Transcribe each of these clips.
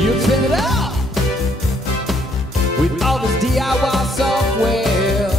You're fed up with all this DIY software.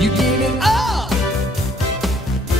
You give it up,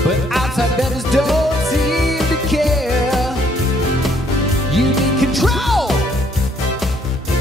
but outside vendors don't seem to care. You need control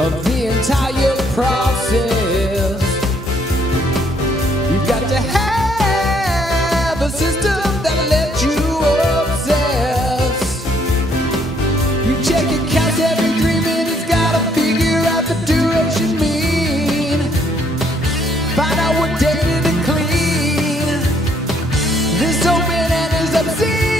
of the entire process.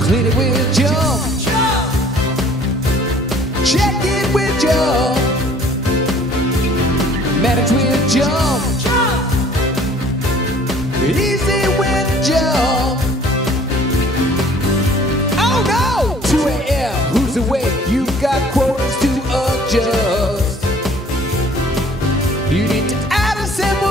Clean. It with jump. Check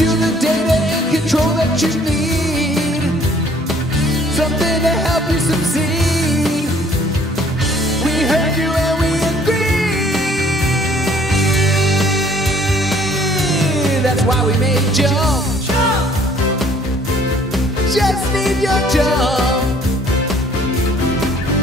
you the data and control that you need. Something to help you succeed. We heard you and we agree. That's why we made jump. Just need your jump.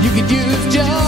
You can use jump.